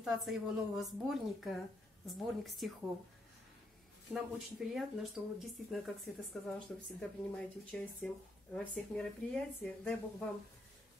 презентация его нового сборника, сборник стихов. Нам очень приятно, что действительно, как Света сказала, что вы всегда принимаете участие во всех мероприятиях. Дай Бог вам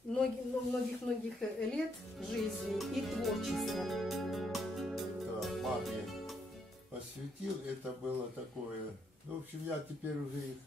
ну, многих-многих лет жизни и творчества. Маме посвятил, это было такое... Ну, в общем, я теперь уже их,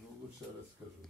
ну, лучше расскажу.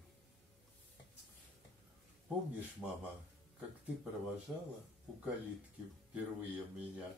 Помнишь, мама, как ты провожала у калитки впервые меня?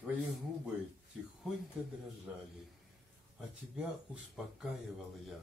Твои губы тихонько дрожали, а тебя успокаивал я.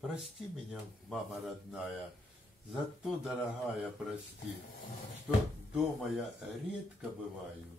Прости меня, мама родная, за то, дорогая, прости, что дома я редко бываю,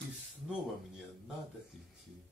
и снова мне надо идти.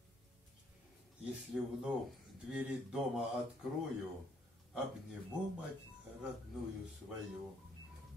Если вновь двери дома открою, обниму мать родную свою,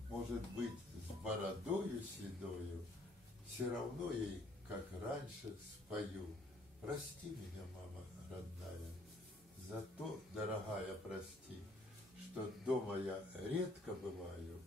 может быть, с бородою седою, все равно ей, как раньше, спою. Прости меня, мама родная, за то, дорогая, прости, что дома я редко бываю,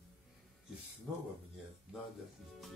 и снова мне надо идти.